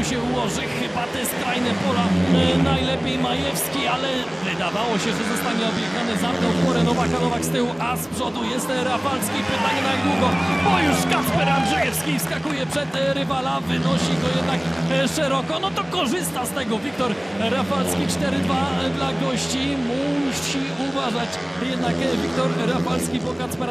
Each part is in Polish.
tu się ułoży. Chyba te skrajne pola e, najlepiej Majewski, ale wydawało się, że zostanie objechany. Zamknął porę Nowaka, Nowak z tyłu, a z przodu jest Rafalski. Pytanie na jak długo, bo już Kacper Andrzejewski wskakuje przed e, rywala, wynosi go jednak e, szeroko. No to korzysta z tego Wiktor Rafalski 4-2 dla gości. Musi uważać jednak e, Wiktor Rafalski, bo Kacper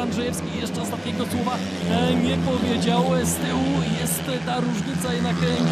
Andrzejewski jeszcze ostatniego słowa e, nie powiedział. Z tyłu jest ta różnica jednak e,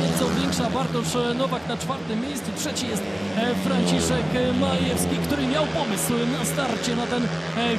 większa. Bartosz e, Nowak na czwartym miejscu, trzeci jest e, Franciszek Majewski, który miał pomysł na starcie na ten e,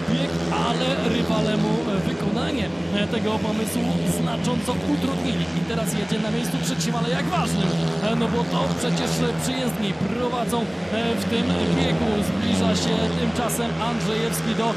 bieg, ale rywale mu e, wykonanie e, tego pomysłu znacząco utrudnili. I teraz jedzie na miejscu trzecim, ale jak ważnym, e, no bo to przecież przyjezdni prowadzą e, w tym biegu. Zbliża się tymczasem Andrzejewski do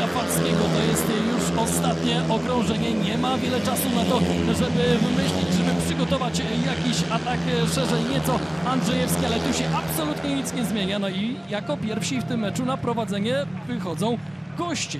Rafalskiego. To jest już ostatnie okrążenie. Nie ma wiele czasu na to, żeby wymyślić, przygotować jakiś atak e, szerzej nieco Andrzejewski, ale tu się absolutnie nic nie zmienia. No i jako pierwsi w tym meczu na prowadzenie wychodzą goście.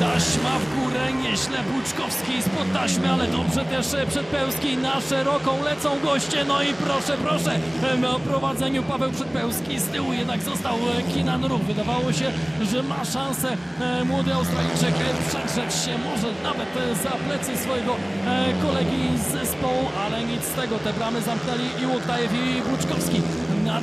Taśma w górę, nieźle Buczkowski spod taśmy, ale dobrze też e, Przedpełski na szeroką lecą goście, no i proszę, proszę, e, na prowadzeniu Paweł Przedpełski z tyłu jednak został e, Kinan Ruch. Wydawało się, że ma szansę e, młody Australijczyk e, przegrzeć się może nawet e, za plecy swojego e, kolegi z zespołu, ale nic z tego, te bramy zamknęli i Łoktajew i Buczkowski na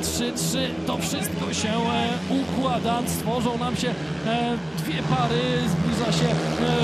3-3 to wszystko się e, układa, stworzą nam się e, dwie pary, zbliża się e,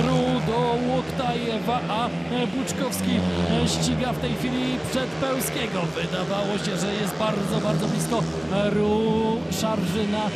A e, Buczkowski e, ściga w tej chwili przed Pełskiego. Wydawało się, że jest bardzo, bardzo blisko Ru szarży na e,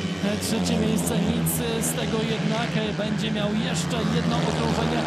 trzecie miejsce, nic z tego jednak będzie miał jeszcze jedno okrążenie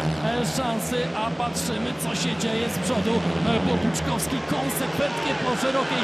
szansy, a patrzymy co się dzieje z przodu, bo Buczkowski konsekwentnie po szerokiej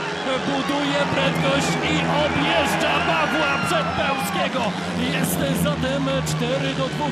buduje prędkość i objeżdża Pawła Przedpełskiego. Jest zatem 4 do 2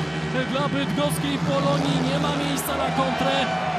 dla bydgoskiej Polonii. Nie ma miejsca na kontrę.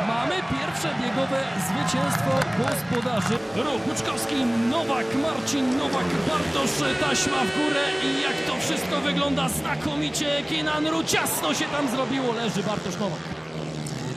Mamy pierwsze biegowe zwycięstwo gospodarzy. Ruch Buczkowski, Nowak, Marcin Nowak, Bartosz, taśma w górę i jak to wszystko wygląda znakomicie. Kinan Ru ciasno się tam zrobiło. Leży Bartosz Nowak.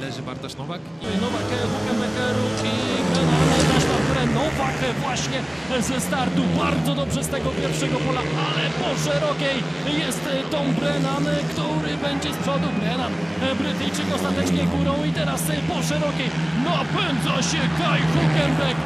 Leży Bartosz Nowak. Nowak, Hukenbeckeru i Grenady taśma w górę. Nowak właśnie ze startu bardzo dobrze z tego pierwszego pola, ale po szerokiej jest Tom Brennan, który będzie z przodu. Brennan, Brytyjczyk ostatecznie górą i teraz po szerokiej napędza się Kai Hukenbeck.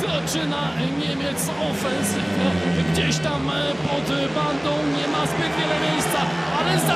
Zaczyna Niemiec ofensywę. Gdzieś tam pod bandą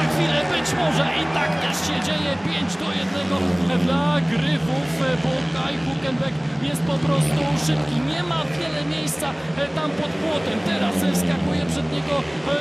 za chwilę być może i tak też się dzieje 5 do 1 dla Gryfów, bo Kai Hukenbeck jest po prostu szybki. Nie ma wiele miejsca tam pod płotem. Teraz skakuje przed niego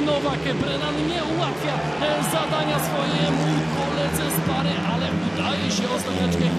Nowak. Brennan nie ułatwia zadania swojemu koledze z pary, ale udaje się ostatecznie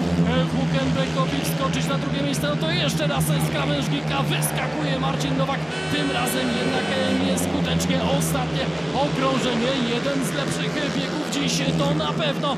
Hukenbeckowi wskoczyć na drugie miejsce. No to jeszcze raz z krawężnika wyskakuje Marcin Nowak. Tym razem jednak nieskutecznie ostatnie okrążenie. Jeden z lepszych biegów dziś to na pewno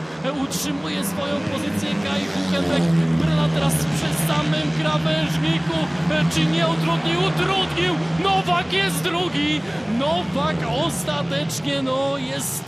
utrzymuje swoją pozycję Kai Hukenbeck. Brennan teraz przy samym krawężniku. Czy nie utrudnił? Utrudnił! Nowak jest drugi! Nowak ostatecznie no jest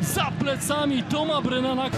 za plecami Toma Brennana.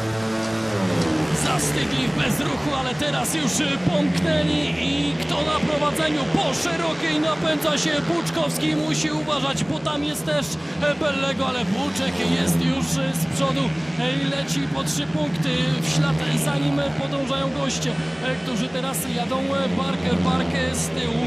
Zastygli w bezruchu, ale teraz już y, pomknęli i kto na prowadzeniu po szerokiej napędza się Buczkowski musi uważać, bo tam jest też e, Bellego, ale Buczek jest już y, z przodu. E, i leci po trzy punkty. W ślad za nim podążają goście, e, którzy teraz jadą Parker, Parker z tyłu.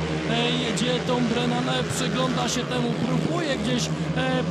Jedzie Tom Brennan, przygląda się temu, próbuje gdzieś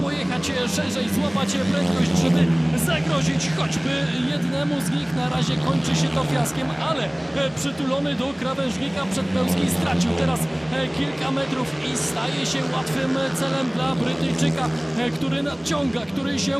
pojechać szerzej, złapać prędkość, żeby zagrozić choćby jednemu z nich. Na razie kończy się to fiaskiem, ale e, przytulony do krawężnika Przedpełski stracił teraz e, kilka metrów i staje się łatwym celem dla Brytyjczyka, e, który nadciąga, który się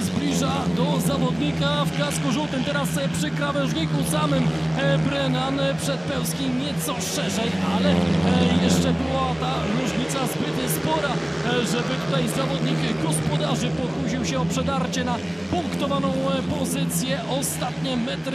zbliża do zawodnika w kasku żółtym. Teraz przy krawężniku samym Brennan Przedpełski nieco szerzej, ale jeszcze była ta różnica zbyt spora, żeby tutaj zawodnik gospodarzy pokusił się o przedarcie na punktowaną pozycję. Ostatnie metry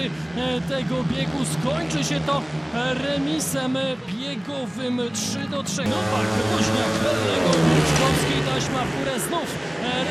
tego biegu skończy się to e, remisem e, biegowym 3 do 3. Nowak, Woźniak, Bellego, Buczkowski, taśma górę znów.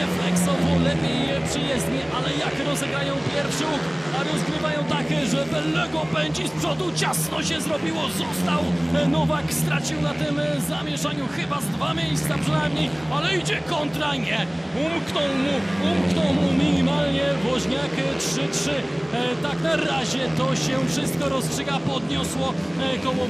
Refleksowo lepiej przyjezdni, ale jak rozegrają pierwszy łuk, a rozgrywają takie, że Bellego pędzi z przodu, ciasno się zrobiło, został. E, Nowak, stracił na tym e, zamieszaniu chyba z dwa miejsca przynajmniej, ale idzie kontra, nie, umknął mu, umknął mu minimalnie, Woźniak e, 3-3, e, tak na razie to się wszystko rozstrzyga, podniosło e, koło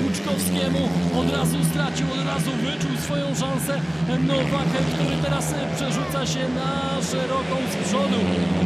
Buczkowskiemu, od razu stracił, od razu wyczuł swoją szansę, E, Nowak, e, który teraz przerzuca się na szeroką z przodu,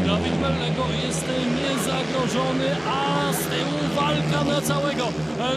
Dawid Bellego jest niezagrożony, a z tyłu walka na całego,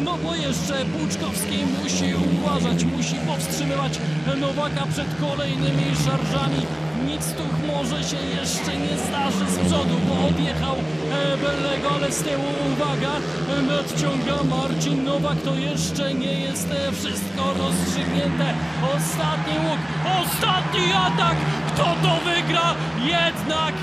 no bo jeszcze Buczkowski musi uważać, musi powstrzymywać Nowaka przed kolejnymi szarżami, nic tu może się jeszcze nie zdarzy z przodu, bo odjechał e, Bellego, ale z tyłu uwaga, e, nadciąga Marcin Nowak, to jeszcze nie jest e, wszystko rozstrzygnięte. Ostatni łuk, ostatni atak, kto to wygra? Jednak,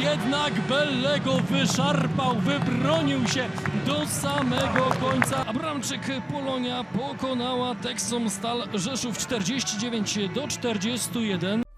jednak Bellego wyszarpał, wybronił się do samego końca. Abramczyk Polonia pokonała Texom Stal Rzeszów 49 do 41.